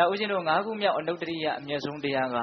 ဒါဦးဇင်းတို့၅ခုမြောက်အနုတ္တရိယအမျက်ဆုံးတရားက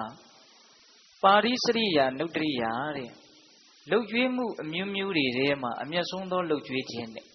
ပါရိစရိယာနုတ္တရိယာတဲ့လှုပ်ကြွေးမှုအမျိုးမျိုးတွေထဲမှာအမျက်ဆုံးသောလှုပ်ကြွေးခြင်းတဲ့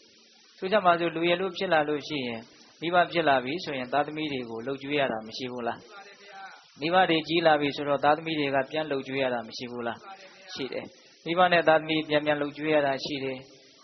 ဆိုကြပါစို့လူရလို့ဖြစ်လာလို့ရှိရင်မိဘဖြစ်လာပြီဆိုရင်သားသမီးတွေကိုလှုပ်ကြွေးရတာမရှိဘူးလားမိဘတွေကြီးလာပြီဆိုတော့သားသမီးတွေကပြန်လှုပ်ကြွေးရတာမရှိဘူးလားရှိတယ်မိဘနဲ့သားသမီးပြန်ပြန်လှုပ်ကြွေးရတာရှိတယ်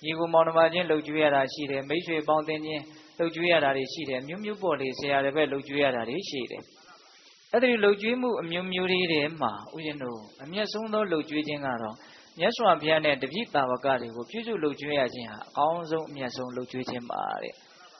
ညီကိုမောင်နှမချင်းလှုပ်ကြွေးရတာရှိတယ်မိတ်ဆွေပေါင်းတင်ချင်း လှုပ်ကြွေးရတာတွေရှိတယ်မျိုးမျိုးပေါ်လေဆရာတွေပဲလှုပ်ကြွေးရတာတွေရှိတယ်အဲ့ဒီလှုပ်ကြွေးမှုအမျိုးမျိုးတွေထဲမှာဥယျာဉ်တို့အမျက်ဆုံးသောလှုပ်ကြွေးခြင်းကတော့မြတ်စွာဘုရားနဲ့တပည့်တာဝကတွေကိုပြုစုလှုပ်ကြွေးရခြင်းဟာအကောင်းဆုံးအမျက်ဆုံးလှုပ်ကြွေးခြင်းပါတဲ့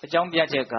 အကြောင်းပြချက်က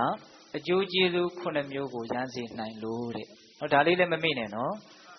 အကျိုးကျေးဇူးခုနှစ်မျိုးကိုရမ်းစေနိုင်လို့တဲ့ဟောဒါလေးလည်းမမေ့နဲ့နော်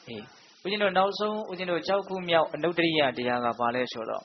အေးဦးဇင်းတို့နောက်ဆုံးဦးဇင်းတို့6ခုမြောက်အနုတ္တရိယတရားကဘာလဲဆိုတော့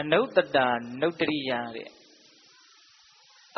အနုတ္တတာနုတ္တရိယတဲ့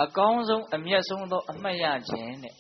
အကောင်းဆုံးအမျက်ဆုံးသော အမှတ်ရခြင်းတဲ့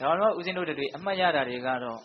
ဒါတော့ဦးဇင်းတို့တွေအမှတ်ရတာတွေကတော့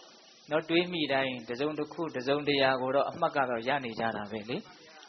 တော့တွေးမိတိုင်းတစုံတစ်ခုတစုံတရာကိုတော့အမှတ်ကတော့ရနေကြတာပဲလေ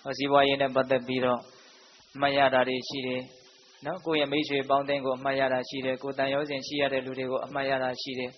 ဟောစီးပွားရေးနဲ့ပတ်သက်ပြီးတော့အမှတ်ရတာတွေရှိတယ်နော်ကိုယ့်ရဲ့မိတ်ဆွေပေါင်းတင်ကိုအမှတ်ရတာရှိတယ်ကိုယ်တန်ရောစဉ်ရှိရတဲ့လူတွေကိုအမှတ်ရတာရှိတယ်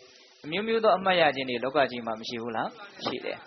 အမျိုးမျိုးသောအမှတ်ရခြင်းတွေလောကကြီးမှာမရှိဘူးလားရှိတယ်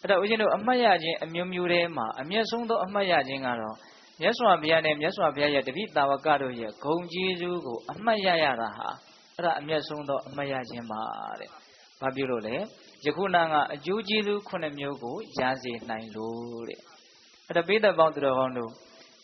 အဲ့တော့ဦးဇင်းတို့အမှတ်ရခြင်းအမျိုးမျိုးထဲမှာအမျက်ဆုံးသောအမှတ်ရခြင်းကတော့ မြတ်စွာဘုရားနဲ့မြတ်စွာဘုရားရဲ့တပိတာဝကတို့ရဲ့ဂုံကျေးဇူးကို အမှတ်ရရတာဟာအဲ့ဒါအမျက်ဆုံးသောအမှတ်ရခြင်းပါတဲ့။ဘာပြုလို့လဲ။ယခုနကအကျိုးကျေးဇူးခုနှစ်မျိုးကိုရစေနိုင်လို့တဲ့။အဲ့ဒါပိသက်ပေါင်းသူတော်ကောင်းတို့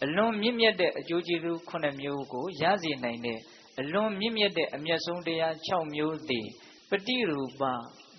အလွန်မြင့်မြတ်တဲ့အကျိုးကျေးဇူးခုနှစ်မျိုးကိုရစေနိုင်တဲ့အလွန်မြင့်မြတ်တဲ့အမျက်ဆုံးတရား6မျိုးသည်ပฏิရူပ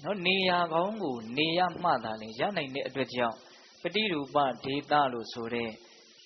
နော်နေရာကောင်းကို နေရမှသာလေရနိုင်တဲ့အတွက်ကြောင့်ပฏิရူပဒေတာလို့ဆိုတဲ့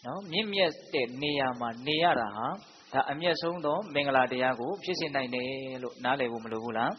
နော်မြင့်မြတ်တဲ့နေရာမှာနေရတာဟာဒါအမျက်ဆုံးသောမင်္ဂလာတရားကိုဖြစ်စေနိုင်တယ်လို့နားလည်ဖို့မလိုဘူးလား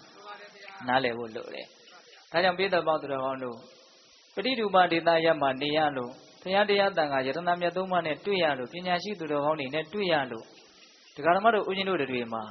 နားလည်ဖို့လိုတယ်ဒါကြောင့်ပိဿပေါင်းသူတော်ကောင်းတို့ပฏิရူပဒေတာရမှာနေရလို့ဘုရားတရားတန်ခါယတနာမြတ်သုံးပါးနဲ့တွေ့ရလို့ပညာရှိသူတော်ကောင်းတွေနဲ့တွေ့ရလို့ဒကာဓမ္မတို့ဦးဇင်းတို့တွေမှာ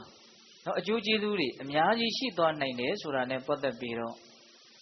နော်အကျိုးကျေးဇူးတွေအများကြီးရှိသွားနိုင်တယ်ဆိုတာနဲ့ပတ်သက်ပြီးတော့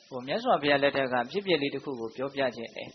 ဟိုမြတ်စွာဘုရားလက်ထက်ကဖြစ်ပျက်လေးတစ်ခုကိုပြောပြခြင်းတယ်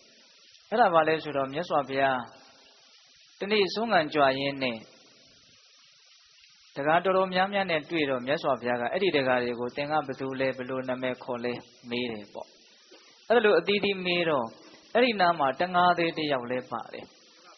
အဲ့ဒါဘာလဲဆိုတော့မြတ်စွာဘုရားတ နေ့ဆုံးခံကြွရင်းနဲ့တကားတော်တော်များများနဲ့တွေ့တော့မြတ်စွာဘုရားကအဲ့ဒီတကားတွေကိုသင်ကဘယ်သူလဲဘယ်လိုနာမည်ခေါ်လဲမေးတယ်ပေါ့အဲ့လိုအသီးသီးမေးတော့အဲ့ဒီနားမှာတငါသေးတယောက်လဲပါတယ်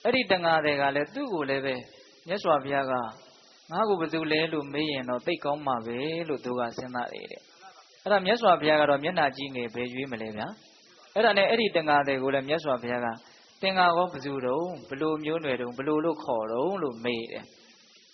အဲ့ဒီတငါသေးကလည်းသူ့ကိုလည်းပဲမြတ်စွာဘုရားကငါ့ကိုဘယ်သူလဲလို့မေးရင်တော့သိကောင်းမှာပဲလို့သူကစဉ်းစားတယ်တဲ့အဲ့ဒါမြတ်စွာဘုရားကတော့မျက်နှာကြီးငယ်ဘယ်ရွေးမလဲဗျာအဲ့ဒါနဲ့အဲ့ဒီတငါသေးကိုလည်းမြတ်စွာဘုရားက တင်္ဃာကောဘယ်သူတုံးဘလို့မျိုးနွယ်တုံးဘလို့လို့ခေါ်တုံးလို့မေးတယ်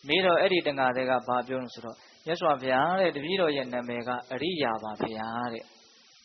မေးတော့အဲ့ဒီတငါသေးကဘာပြောလို့ဆိုတော့မြတ်စွာဘုရားတဲ့တပည့်တော်ရဲ့နာမည်ကအရိယာပါဘုရားတဲ့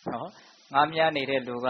ဟောငါများနေတဲ့လူက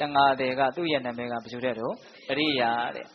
တငါတဲ့ကသူ့ရဲ့နာမည်ကဘယ်သူတဲ့တော့အရိယာတဲ့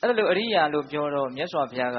အဲ့လိုအရိယာလို့ပြောတော့မြတ်စွာဘုရားက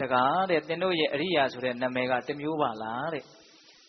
တကားတဲ့သင်တို့ရဲ့အရိယာဆိုတဲ့နာမည်ကတမျိုးပါလားတဲ့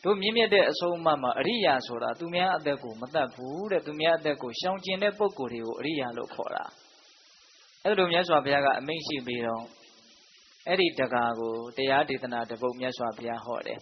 တို့မြင့်မြတ်တဲ့အဆုံးအမမှာအရိယာဆိုတာသူများအသက်ကိုမတတ်ဘူးတဲ့သူများအသက်ကိုရှောင်ကျင်တဲ့ပုံကိုယ်တွေကိုအရိယာလို့ခေါ်တာအဲ့လိုမြတ်စွာဘုရားကအမိန့်ရှိပြီးတော့အဲ့ဒီတကားကိုတရားဒေသနာတပုတ်မြတ်စွာဘုရားဟောတယ်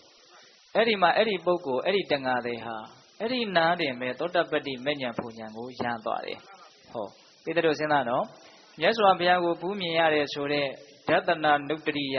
အဲ့ဒီမှာအဲ့ဒီပုဂ္ဂိုလ်အဲ့ဒီတန်ဃာတွေဟာအဲ့ဒီနားတင်ပဲသောတပတ္တိမဉ္ဇဉ်ဖူဉ္ဇဉ်ကိုရမ်းသွားတယ်ဟောပိတတို့စဉ်းစားတော့မြတ်စွာဘုရားကိုဘူးမြင်ရတယ်ဆိုတဲ့ဒသနာနုတ္တရိယ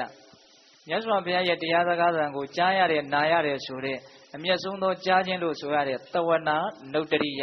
မြတ်စွာဘုရားရဲ့တရားစကားသံကိုကြားရတဲ့နားရတယ်ဆိုတဲ့အမျက်ဆုံးသောကြားခြင်းလို့ဆိုရတဲ့တဝနာနုတ္တရိယ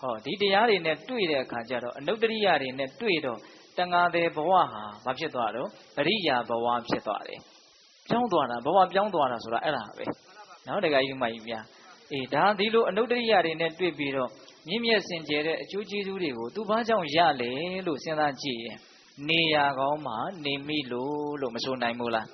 ဟောဒီတရားတွေနဲ့တွေ့တဲ့အခါကျတော့အနုတ္တရိယတွေနဲ့တွေ့တော့တန်ဃာတဲ့ဘဝဟာဘာဖြစ်သွားတော့အရိယာဘဝဖြစ်သွားတယ်ပြောင်းသွားတာဘဝပြောင်းသွားတာဆိုတာအဲ့ဒါပဲနော်တခါကြီးမကြီးများအေးဒါဒီလိုအနုတ္တရိယတွေနဲ့တွေ့ပြီးတော့မြင့်မြတ်စင်ကြယ်တဲ့အကျိုးကျေးဇူးတွေကိုသူဘာကြောင့်ရလဲလို့စဉ်းစားကြည့်ရင်နေရကောင်းမှနေမိလို့လို့မဆိုနိုင်ဘူးလား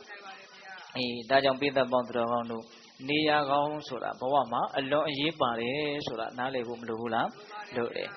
အေးဒါကြောင့်ပိသက်ပေါင်းသူတော်ကောင်းတို့နေရကောင်းဆိုတာဘဝမှာအလွန်အရေးပါတယ်ဆိုတာနားလည်ဖို့မလိုဘူးလားလို့တယ်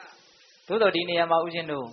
သို့တော်ဒီနေရာမှာဦးဇင်းတို့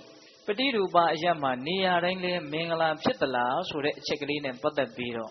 ပฏิရူပအရက်မှာနေရာတိုင်းလဲမင်္ဂလာဖြစ်သလားဆိုတဲ့အချက်ကလေးနဲ့ပတ်သက်ပြီးတော့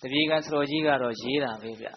တပည့်ကဆရာကြီးကတော့ရေးတာပဲဗျ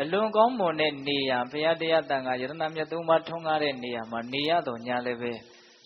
အလွန်ကောင်းမွန်တဲ့နေရာဘုရားတရားတန်ခါယတနာမြတ်သုံးပါးထုံးကားတဲ့နေရာမှာနေရတော့ညာလည်းပဲ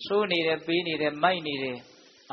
ဆိုးနေတယ်ပေးနေတယ်မိုက်နေတယ်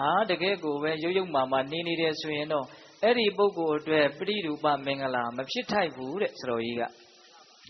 အာတကယ်ကိုပဲရုပ်ရုပ်မာမာနေနေတယ်ဆိုရင်တော့အဲ့ဒီပုဂ္ဂိုလ်အတွက်ပရိရူပမင်္ဂလာမဖြစ်ထိုက်ဘူးတဲ့ဆရာကြီးက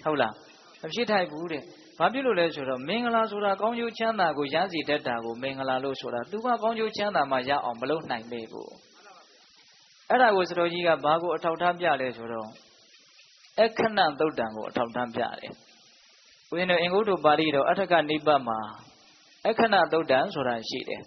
ဟုတ်လားမဖြစ်ထိုက်ဘူးတဲ့ဘာဖြစ်လို့လဲဆိုတော့မင်္ဂလာဆိုတာကောင်းကျိုးချမ်းသာကိုရစီတတ်တာကိုမင်္ဂလာလို့ဆိုတာသူကကောင်းကျိုးချမ်းသာမှရအောင်မလုပ်နိုင်ပေဘူးအဲ့ဒါကိုစတော်ကြီးကဘာကိုအထောက်ထားပြလဲဆိုတော့အခဏသုတ်တံကိုအထောက်ထားပြတယ်ဦးဇင်းတို့အင်္ဂုတ္တပါဠိတော်အထက်ကနိဗ္ဗာန်မှာအခဏသုတ်တံဆိုတာရှိတယ်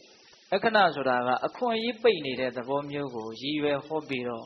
အခဏဆိုတာကအခွင့်အရေးပိတ်နေတဲ့သဘောမျိုးကိုရည်ရွယ်ဟောပြီးတော့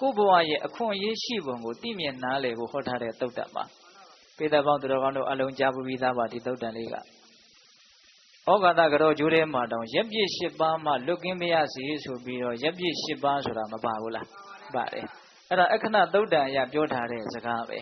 ကိုယ့်ဘဝရဲ့အခွင့်အရေးရှိပုံကိုသိမြင်နားလည်ကိုဟောထားတဲ့သုတ်တံပါပေတပေါင်းသူတော်ကောင်းတို့အလုံးကြားပူပြီးသားပါဒီသုတ်တံလေးကဩဃာတကတော့ဂျိုးထဲမှာတောင်ရက်ပြည့်၈ပါးမှလွတ်ကင်းမရစေဆိုပြီးတော့ရက်ပြည့်၈ပါးဆိုတာမပါဘူးလားပါတယ်အဲ့ဒါအခဏသုတ်တံအရပြောထားတဲ့စကားပဲ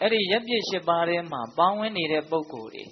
အဲ့ဒီရက်ပြည့်၈ပါးထဲမှာပေါင်းဝင်နေတဲ့ပုံကိုယ်တွေ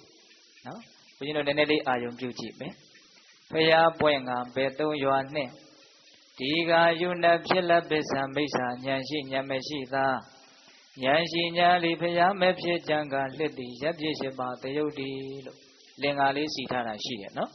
နော်ဘုရားတို့နည်းနည်းလေးအာယုံပြုကြည့်မယ် ဖရာပွင့်ငံဘယ်သုံးရွာနှင့်ဒီကယုဏဖြစ်လက်ပစ္စံမိစ္ဆာဉာဏ်ရှိဉာဏ်မရှိသာဉာဏ်ရှိဉာဏ်လီဖရာမဲ့ဖြစ်ကြံကလှစ်သည်ရက်ပြည့်၈ပါးတယုတ်တီလို့လင်္ကာလေးစီထားတာရှိတယ်နော်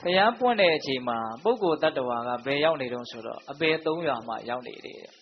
ဖျားပွင့်တဲ့အချိန်မှာပုဂ္ဂိုလ်တ attva ကဘယ်ရောက်နေတုံးဆိုတော့အပေ3ရွာမှရောက်နေတယ်တဲ့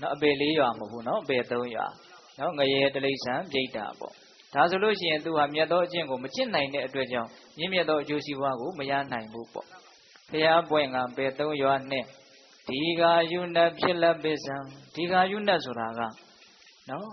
နော်အပေ4ရွာမဟုတ်ဘူးနော်အပေ3ရွာနော်ငရေတလိษံပြိတ္တာပေါ့ ဒါဆိုလို့ရှိရင်သူဟာမြတ်သောအကျင့်ကိုမကျင့်နိုင်တဲ့အတွက်ကြောင့်မြင့်မြတ်သောအကျိုးစီးပွားကိုမရနိုင်ဘူးပေါ့ဖျားပွင့်ကပေ3ရွာနဲ့ဒီဃာယုဏဖြစ်လက်ပစ္စံဒီဃာယုဏဆိုတာကနော်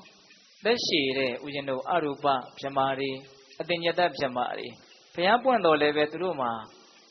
သက်ရှိတဲ့ဥရှင်တို့အရူပဗြမာတွေအတင်ညတဗြမာတွေဘုရားပွင့်တော်လည်းပဲသူတို့မှာ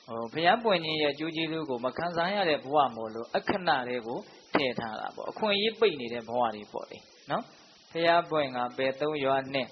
ဟိုဘုရားပွင့်ခြင်းရဲ့အကျိုးကျေးဇူးကိုမခံစားရတဲ့ဘဝမို့လို့အခဏတွေကိုထည့်ထားတာပေါ့အခွင့်အရေးပိတ်နေတဲ့ဘဝတွေပေါ့လေနော်ဘုရားပွင့်ကပဲသုံးရွာနဲ့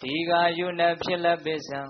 ဒီကယုဏဖြစ်လက်ပစ္စံ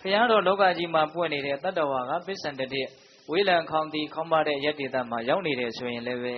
ဘုရားတော်လောကကြီးမှာပွင့်နေတဲ့တတ္တဝါကပစ္စံတည်းဝေးလံခေါင်တီခေါင်းပါတဲ့ယတ္တိတမှာရောက်နေတယ်ဆိုရင်လည်းပဲ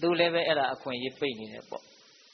သူလည်းပဲအဲ့ဒါအခွင့်အရေးပိတ်နေတယ်ပေါ့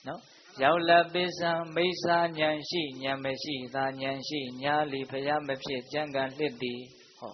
နော်ရောက်လပိစံမိစ္ဆာဉာဏ်ရှိဉာဏ်မရှိသာဉာဏ်ရှိညာလီဖျားမဖြစ်ကြံကံလှစ်သည်ဟော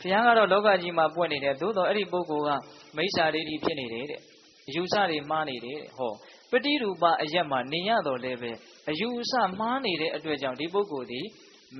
ဖျားကတော့လောကကြီးမှာပွင့်နေတယ်သို့တော့အဲ့ဒီပုဂ္ဂိုလ်ကမိစ္ဆာဒိဋ္ဌိဖြစ်နေတယ်တဲ့အယူဆတွေမှားနေတယ်ဟော ပฏิရူပအရက်မှာနေရတော့လည်းပဲအယူအဆမှားနေတဲ့အတွက်ကြောင့်ဒီပုဂ္ဂိုလ်ဒီ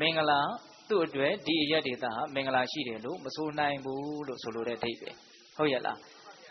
မင်္ဂလာသူ့အတွက်ဒီအရက်ဒေသဟာမင်္ဂလာရှိတယ်လို့မဆိုနိုင်ဘူးလို့ဆိုလိုတဲ့အဓိပ္ပာယ်ဟုတ်ရဲ့လား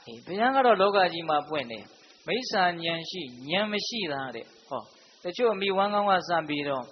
အေးဘုရားကတော့လောကကြီးမှာပွင့်နေတယ်မိစ္ဆာဉာဏ်ရှိဉာဏ်မရှိတာတဲ့ဟောတချို့မိဝမ်းကောင်းကစပြီးတော့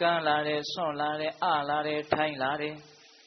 ကန်းလာတယ်ဆွန့်လာတယ်အလာတယ်ထိုင်းလာတယ်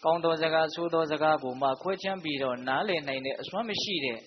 ကောင်းသောစကားဆိုးသောစကားကိုမှခွဲချမ်းပြီးတော့နားလည်နိုင်တဲ့အစွမ်းမရှိတဲ့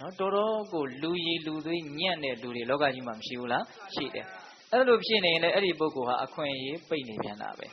နော်တော်တော်ကိုလူရည်လူသွေးညံ့တဲ့လူတွေလောကကြီးမှာမရှိဘူးလားရှိတယ်အဲ့လိုဖြစ်နေရင်လည်းအဲ့ဒီပုဂ္ဂိုလ်ဟာအခွင့်အရေးပိတ်နေပြန်တာပဲ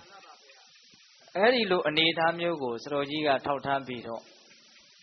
အဲ့ဒီလိုအနေအထားမျိုးကိုစတော်ကြီးကထောက်ထားပြီးတော့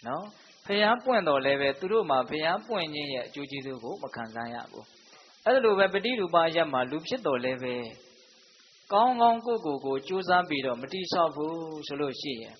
နော်ဖျားပွင့်တော်လည်းပဲသူတို့မှာဖျားပွင့်ခြင်းရဲ့အကျိုးကျေးဇူးကိုမခံစားရဘူးအဲ့လိုပဲပฏิရူပရက်မှာလူဖြစ်တော်လည်းပဲကောင်းကောင်းကိုကိုကိုစူးစမ်းပြီးတော့မတိဆောက်ဘူးဆိုလို့ရှိရင်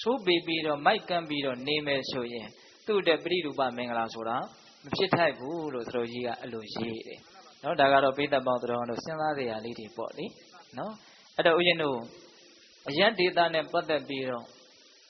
ဆိုးပေပြီးတော့မိုက်ကမ်းပြီးတော့နေမယ်ဆိုရင် သူ့တဲ့ပฏิရူပမင်္ဂလာဆိုတာမဖြစ်ထိုက်ဘူးလို့သတော်ကြီးကအလိုရေးတယ်နော်ဒါကတော့ပိဋကပေါင်းတော်တို့စဉ်းစားစရာလေးတွေပေါ့လေနော်အဲ့တော့ဦးဇင်းတို့အယံဒေတာနဲ့ပတ်သက်ပြီးတော့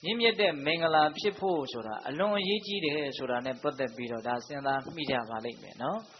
မြင့်မြတ်တဲ့မင်္ဂလာဖြစ်ဖို့ဆိုတာအလွန်အရေးကြီးတယ်ဆိုတာနဲ့ပတ်သက်ပြီးတော့ဒါစဉ်းစားမိကြပါလိမ့်မယ်နော်